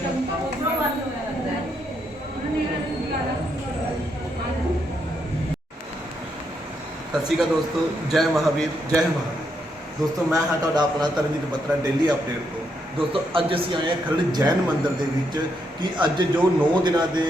ਸਤਿ ਸ਼੍ਰੀ ਅਕਾਲ ਦੋਸਤੋ, ਜੈ ਮਹਾਵੀਰ, ਜੈ ਮਹਾ ਦੋਸਤੋ, ਮੈਂ ਹਾਂ ਤੁਹਾਡਾ ਆਪਣਾ ਤਰਨਜੀਤ ਬੱਤਰਾ ਡੇਲੀ ਅਪਡੇਟ ਤੋਂ। ਦੋਸਤੋ, ਅੱਜ ਅਸੀਂ ਆਏ ਹਾਂ ਖਰੜ ਜੈਨ ਮੰਦਿਰ ਦੇ ਵਿੱਚ, ਕਿ ਅੱਜ ਜੋ 9 ਦਿਨਾਂ ਦੇ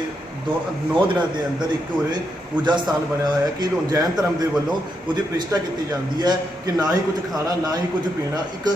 9 ਦਿਨਾਂ ਦੇ ਅੰਦਰ ਇੱਕ ਉਰੇ ਪੂਜਾ ਸਥਾਨ ਬਣਿਆ ਹੋਇਆ ਹੈ, ਕਿ ਜੈਨ ਧਰਮ ਦੇ ਵੱਲੋਂ ਉਹਦੀ ਪ੍ਰਤਿਸ਼ਠਾ ਕੀਤੀ ਜਾਂਦੀ ਹੈ ਕਿ ਨਾ ਹੀ ਕੁਝ ਖਾਣਾ, ਨਾ ਹੀ ਕੁਝ ਪੀਣਾ, ਇੱਕ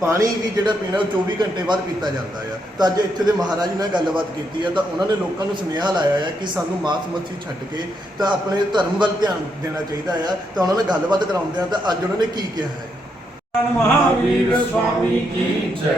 ਪਾਣੀ ਵੀ ਜਿਹੜਾ ਪੀਣਾ ਉਹ 24 ਘੰਟੇ ਬਾਅਦ ਪੀਤਾ ਜਾਂਦਾ ਆ। ਤਾਂ ਅੱਜ ਇੱਥੇ ਦੇ ਮਹਾਰਾਜ ਨਾਲ ਗੱਲਬਾਤ ਕੀਤੀ ਆ ਤਾਂ ਉਹਨਾਂ ਨੇ ਲੋਕਾਂ ਨੂੰ ਸੁਨੇਹਾ ਲਾਇਆ ਆ ਕਿ ਸਾਨੂੰ ਮਾਸ ਮੱਛੀ ਛੱਡ ਕੇ ਤਾਂ ਆਪਣੇ ਧਰਮ ਵੱਲ ਧਿਆਨ ਦੇਣਾ ਚਾਹੀਦਾ ਆ। ਤਾਂ ਉਹਨਾਂ ਨੇ ਗੱਲਬਾਤ ਕਰਾਉਂਦੇ ਆ ਤਾਂ ਅੱਜ ਉਹਨਾਂ ਨੇ ਕੀ ਕਿਹਾ ਹੈ? ਮਹਾਵੀਰ ਸਵਾਮੀ ਕੀ ਜੈ।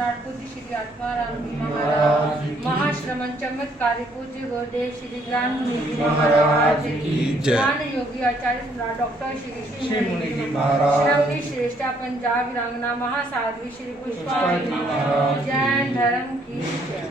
चारी सम्राट पूज्य श्री आत्माराम जी महाराज महाराज की महाश्रमण चमत्कारी पूज्य गुरुदेव श्री ज्ञान मुनि जी महाराज की जय। ज्ञान योगी आचार्य सम्राट डॉक्टर श्री श्री मुनि जी महाराज श्रवणी श्रेष्ठा पंजाब वीरांगना महासाध्वी श्री पुष्पा पुष्पा जी जी महाराज महाराज की जैन धर्म की जय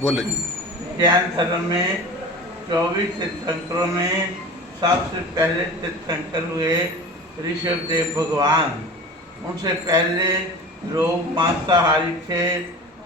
बोलो। ज्ञान धर्म में चौबीस तीर्थंकरों में सबसे पहले तीर्थंकर हुए ऋषभ देव भगवान। उनसे पहले लोग मांसाहारी थे,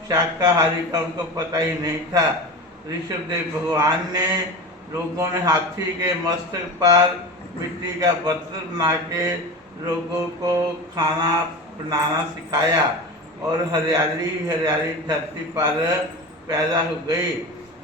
शाकाहारी का उनको पता ही नहीं था। ऋषभ देव भगवान ने लोगों ने हाथी के मस्तक पर मिट्टी का बर्तन बना के लोगों को खाना बनाना सिखाया और हरियाली हरियाली धरती पर पैदा हो गई।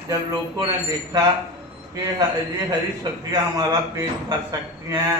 जब लोगों ने देखा कि ये हरी सब्ज़ियाँ हमारा पेट भर सकती हैं,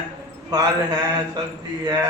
फल हैं, सब्ज़ी है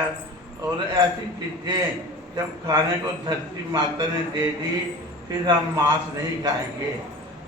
और ऐसी चीज़ें जब खाने को धरती माता ने दे दी, फिर हम मांस नहीं खाएँगे।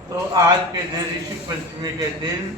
तो आज के दिन, ऋषि पंचमी के दिन,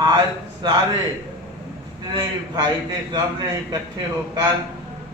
आज सारे जितने भाई थे सबने इकट्ठे होकर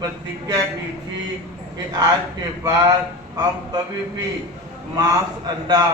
प्रतिज्ञा की थी कि आज के बाद हम कभी भी मांस, अंडा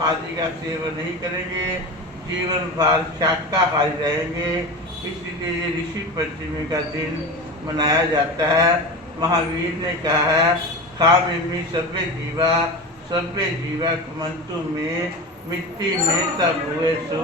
आदि का सेवन नहीं करेंगे। जीवन भर शाकाहारी रहेंगे। इसीलिए ये ऋषि पंचमी का दिन मनाया जाता है। महावीर ने कहा है खा मिमी सभ्य जीवा सभ्य जीवा मंतु में, मिट्टी में तब हुए सु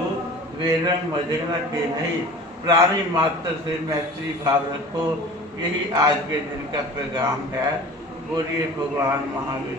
वेरंग मजगना के नहीं। प्राणी मात्र से मैत्री भाव रखो। यही आज के दिन का पैगाम है बोलिए भगवान महावीर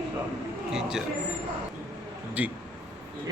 जी।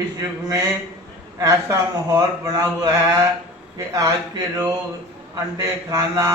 इस युग में ऐसा माहौल बना हुआ है कि आज के लोग अंडे खाना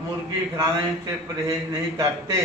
मुर्गी खाने से परहेज नहीं करते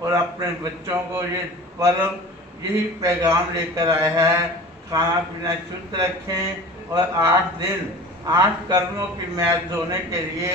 और अपने बच्चों को ये पर्व यही पैगाम लेकर आया है खाना पीना शुद्ध रखें और आठ दिन आठ कर्मों की मैच धोने के लिए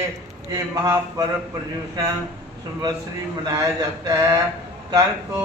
ये महापर्व प्रदूषण संवत्सरी मनाया जाता है। कर को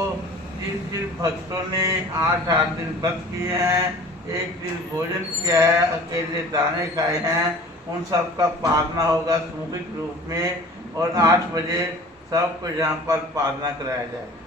जिस जिन भक्तों ने आठ आठ दिन व्रत किए हैं एक दिन भोजन किया है अकेले दाने खाए हैं उन सब का पालना होगा सामूहिक रूप में और आठ बजे सबको यहाँ पर पालना कराया जाएगा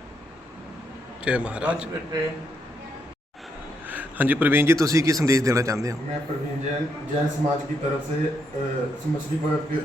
जय महाराज। बेटे ਹਾਂਜੀ ਪ੍ਰਵੀਨ ਜੀ ਤੁਸੀਂ ਕੀ ਸੰਦੇਸ਼ ਦੇਣਾ ਚਾਹੁੰਦੇ ਹੋ मैं प्रवीण जैन जैन समाज की तरफ से अ, मछली पर्व के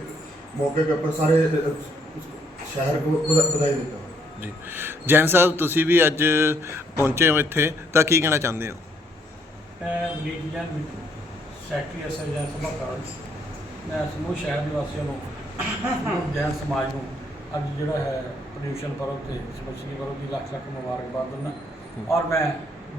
मौके के ऊपर सारे अ, शहर को बधा- बधाई देता हूँ ਜੀ ਜੈਨ ਸਾਹਿਬ ਤੁਸੀਂ ਵੀ ਅੱਜ ਪਹੁੰਚੇ ਹੋ ਇੱਥੇ ਤਾਂ ਕੀ ਕਹਿਣਾ ਚਾਹੁੰਦੇ ਹੋ ਮੈਂ ਬਰੀਕ ਜੈਨ ਸੈਕਟਰੀ ਅਸਰ ਜੈਨ ਸਭਾ ਕਾਰਨ ਮੈਂ ਸਮੂਹ ਸ਼ਹਿਰ ਨਿਵਾਸੀਆਂ ਨੂੰ ਸਮੂਹ ਜੈਨ ਸਮਾਜ ਨੂੰ ਅੱਜ ਜਿਹੜਾ ਹੈ ਪ੍ਰਦੂਸ਼ਣ ਪਰਵ ਤੇ ਸਮਸ਼ੀ ਪਰਵ ਦੀ ਲੱਖ ਲੱਖ ਮੁਬਾਰਕਬਾਦ ਦਿੰਦਾ ਔਰ ਮੈਂ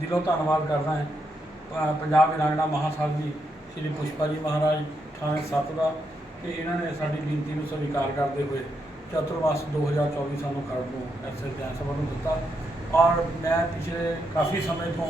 ਦਿਲੋਂ ਧੰਨਵਾਦ ਕਰਦਾ ਹਾਂ ਪ- ਪੰਜਾਬ ਵਿਰਾਂਗਣਾ ਮਹਾਸਾਲ ਜੀ ਸ਼੍ਰੀ ਪੁਸ਼ਪਾ ਜੀ ਮਹਾਰਾਜ ਥਾਣੇ ਸੱਤ ਦਾ ਕਿ ਇਹਨਾਂ ਨੇ ਸਾਡੀ ਬੇਨਤੀ ਨੂੰ ਸਵੀਕਾਰ ਕਰਦੇ ਹੋਏ ਚਤੁਰਮਾਸ 2024 ਸਾਨੂੰ ਖੜ੍ਹ ਨੂੰ ਐਸਐਸ ਜੈਨ ਸਭਾ ਨੂੰ ਦਿੱਤਾ। ਔਰ ਮੈਂ ਪਿਛਲੇ ਕਾਫੀ ਸਮੇਂ ਤੋਂ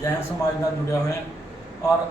ਜੈਨ ਸਮਾਜ ਨਾਲ ਜੁੜਿਆ ਹੋਇਆ। ਔਰ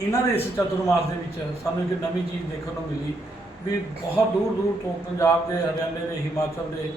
ਇਹਨਾਂ ਨੇ ਇਸ ਚਤੁਰਮਾਸ ਦੇ ਵਿੱਚ ਸਾਨੂੰ ਇੱਕ ਨਵੀਂ ਚੀਜ਼ ਦੇਖਣ ਨੂੰ ਮਿਲੀ ਵੀ ਬਹੁਤ ਦੂਰ ਦੂਰ ਤੋਂ ਪੰਜਾਬ ਦੇ, ਹਰਿਆਣੇ ਦੇ, ਹਿਮਾਚਲ ਦੇ,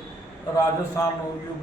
ਰਾਜਸਥਾਨ ਨੂੰ, ਯੂ-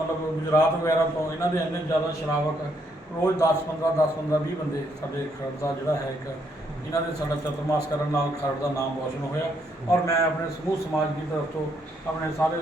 ਮਤਲਬ ਗੁਜਰਾਤ ਵਗੈਰਾ ਤੋਂ ਇਹਨਾਂ ਦੇ ਇੰਨੇ ਜ਼ਿਆਦਾ ਸ਼ਰਾਵਕ ਰੋਜ਼ 10 15 10 15 20 ਬੰਦੇ ਸਾਡੇ ਖਰੜ ਦਾ ਜਿਹੜਾ ਹੈ ਇੱਕ ਇਹਨਾਂ ਦੇ ਸਾਡਾ ਚਤੁਰਮਾਸ ਕਰਨ ਨਾਲ ਖਰੜ ਦਾ ਨਾਮ ਰੋਸ਼ਨ ਹੋਇਆ। ਔਰ ਮੈਂ ਆਪਣੇ ਸਮੂਹ ਸਮਾਜ ਦੀ ਤਰਫ ਤੋਂ ਆਪਣੇ ਸਾਰੇ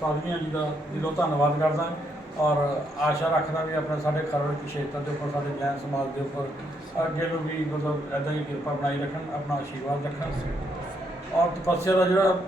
ਸਾਧਵੀਆਂ ਜੀ ਦਾ ਦਿਲੋਂ ਧੰਨਵਾਦ ਕਰਦਾ ਔਰ ਆਸ਼ਾ ਰੱਖਦਾ ਵੀ ਆਪਣੇ ਸਾਡੇ ਖਰੜ ਖੇਤਰ ਦੇ ਉੱਪਰ ਸਾਡੇ ਜੈਨ ਸਮਾਜ ਦੇ ਉੱਪਰ ਅੱਗੇ ਨੂੰ ਵੀ ਮਤਲਬ ਐਦਾਂ ਹੀ ਕਿਰਪਾ ਬਣਾਈ ਰੱਖਣ ਆਪਣਾ ਆਸ਼ੀਰਵਾਦ ਰੱਖਣ। ਔਰ ਤਪੱਸਿਆ ਦਾ ਜਿਹੜਾ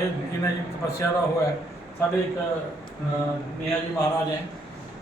ਇਹ ਜਿਹਨਾਂ ਤਪੱਸਿਆ ਦਾ ਹੋਇਆ ਸਾਡੇ ਇੱਕ ਅਹ, ਮੀਆਂ ਜੀ ਮਹਾਰਾਜ ਹੈ।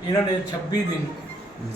ਇਹਨਾਂ ਨੇ 26 ਦਿਨ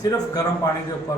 ਸਿਰਫ ਗਰਮ ਪਾਣੀ ਦੇ ਉੱਪਰ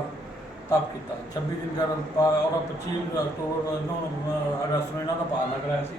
ਤਪ ਕੀਤਾ। 26 ਦਿਨ ਗਰਮ ਪਾ- ਔਰ 25 ਅਕਤੂਬਰ ਨੂੰ ਅਹ, ਅਗਸਤ ਨੂੰ ਇਹਨਾਂ ਦਾ ਪਾਲਣਾ ਕਰਾਇਆ ਸੀ।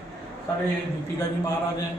ਸਾਡੇ ਦੀਪਿਕਾ ਜੀ ਮਹਾਰਾਜ ਹੈ।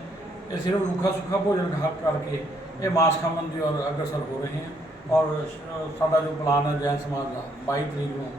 ਇਹ ਸਿਰਫ ਰੁੱਖਾ ਸੁੱਖਾ ਭੋਜਨ ਖਾ ਕਰਕੇ ਇਹ ਮਾਸ ਖਾਣ ਦੀ ਔਰ ਅਗਰਸਰ ਹੋ ਰਹੇ ਹਨ ਔਰ ਸ਼- ਸਾਡਾ ਜੋ ਪਲਾਨ ਹੈ ਜੈਨ ਸਮਾਜ ਦਾ 22 ਤਰੀਕ ਨੂੰ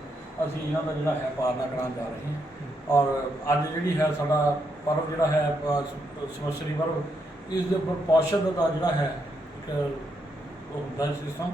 ਅਸੀਂ ਇਹਨਾਂ ਦਾ ਜਿਹੜਾ ਹੈ ਪਾਲਣਾ ਕਰਾਉਣ ਜਾ ਰਹੇ ਹਾਂ। ਔਰ ਅੱਜ ਜਿਹੜੀ ਹੈ ਸਾਡਾ ਪਰਵ ਜਿਹੜਾ ਹੈ ਅ, ਸ- ਸਮੱਸਰੀ ਪਰਵ ਇਸ ਦੇ ਉੱਪਰ ਪੌਸ਼ਦ ਦਾ ਜਿਹੜਾ ਹੈ ਇੱਕ ਹੁੰਦਾ ਸਿਸਟਮ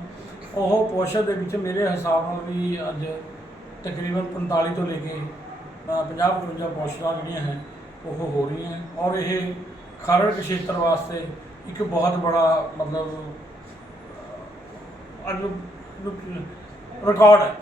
ਉਹ ਪੌਸ਼ਦ ਦੇ ਵਿੱਚ ਮੇਰੇ ਹਿਸਾਬ ਨਾਲ ਵੀ ਅੱਜ ਤਕਰੀਬਨ 45 ਤੋਂ ਲੈ ਕੇ 50 55 ਪੌਸ਼ਦਾਂ ਜਿਹੜੀਆਂ ਹੈ, ਉਹ ਹੋ ਰਹੀਆਂ ਔਰ ਇਹ ਖਰੜ ਖੇਤਰ ਵਾਸਤੇ ਇੱਕ ਬਹੁਤ ਬੜਾ ਮਤਲਬ ਅਨੁ ਰਿਕਾਰਡ ਹੈ।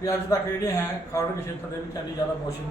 ਵੀ ਅੱਜ ਤੱਕ ਜਿਹੜੇ ਹੈ, ਖਰੜ ਖੇਤਰ ਦੇ ਵਿੱਚ ਇੰਨੀ ਜ਼ਿਆਦਾ ਪੋਸ਼ਣ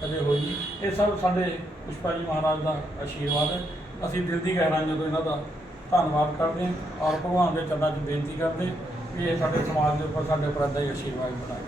ਕਦੇ ਹੋਈ ਨਹੀਂ। ਇਹ ਸਭ ਸਾਡੇ ਪੁਸ਼ਪਾ ਜੀ ਮਹਾਰਾਜ ਦਾ ਆਸ਼ੀਰਵਾਦ ਹੈ। ਅਸੀਂ ਦਿਲ ਦੀ ਗਹਿਰਾਈਆਂ ਤੋਂ ਇਹਨਾਂ ਦਾ ਧੰਨਵਾਦ ਕਰਦੇ ਹਾਂ। ਔਰ ਭਗਵਾਨ ਦੇ ਚਰਨਾਂ 'ਚ ਬੇਨਤੀ ਕਰਦੇ ਵੀ ਇਹ ਸਾਡੇ ਸਮਾਜ ਦੇ ਉੱਪਰ ਸਾਡੇ ਉੱਪਰ ਏਦਾਂ ਹੀ ਆਸ਼ੀਰਵਾਦ ਬਣਾਏ।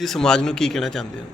ਤੁਸੀਂ ਸਮਾਜ ਨੂੰ ਕੀ ਕਹਿਣਾ ਚਾਹੁੰਦੇ ਹੋ?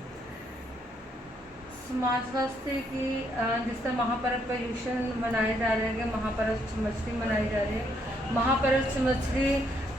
ਸਮਾਜ ਵਾਸਤੇ ਕਿ ਅ, ਜਿਸ ਤਰ੍ਹਾਂ ਮਹਾਪਰਵ ਪਰਯੂਸ਼ਨ ਮਨਾਏ ਜਾ ਰਹੇ ਹੈਗੇ ਮਹਾਪਰਵ ਸਮਛਰੀ ਮਨਾਈ ਜਾ ਰਹੀ ਹੈ। ਮਹਾਪਰਵ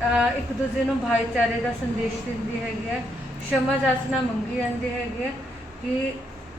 ਅ, ਇੱਕ ਦੂਜੇ ਨੂੰ ਭਾਈਚਾਰੇ ਦਾ ਸੰਦੇਸ਼ ਦਿੰਦੀ ਹੈਗੀ ਹੈ। ਸ਼ਮਾ ਜਾਚਨਾ ਮੰਗੀ ਜਾਂਦੀ ਹੈਗੀ ਹੈ ਕਿ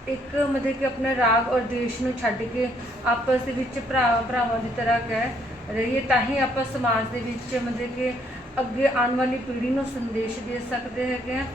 ਇੱਕ ਮਤਲਬ ਕਿ ਆਪਣੇ ਰਾਗ ਔਰ ਦੇਸ਼ ਨੂੰ ਛੱਡ ਕੇ ਆਪਸ ਦੇ ਵਿੱਚ ਭਰਾ, ਭਰਾਵਾਂ ਦੀ ਤਰ੍ਹਾਂ ਕਹਿ ਰਹੀਏ, ਤਾਂ ਹੀ ਆਪਾਂ ਸਮਾਜ ਦੇ ਵਿੱਚ ਮਤਲਬ ਕਿ ਅੱਗੇ ਆਉਣ ਵਾਲੀ ਪੀੜ੍ਹੀ ਨੂੰ ਸੰਦੇਸ਼ ਦੇ ਸਕਦੇ ਹੈਗੇ ਹਾਂ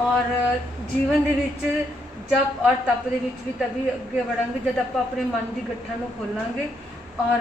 ਔਰ ਜੀਵਨ ਦੇ ਵਿੱਚ ਜਪ ਔਰ ਤਪ ਦੇ ਵਿੱਚ ਵੀ ਤभी ਅੱਗੇ ਵੜਾਂਗੇ, ਜਦ ਆਪਾਂ ਆਪਣੇ ਮਨ ਦੀ ਗੱਠਾਂ ਨੂੰ ਖੋਲਾਂਗੇ ਔਰ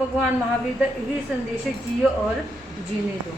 ਭਗਵਾਨ ਮਹਾਵੀਰ ਦਾ ਇਹੀ ਸੰਦੇਸ਼ ਹੈ, ਜੀਓ ਔਰ ਜੀਣੇ ਦਿਓ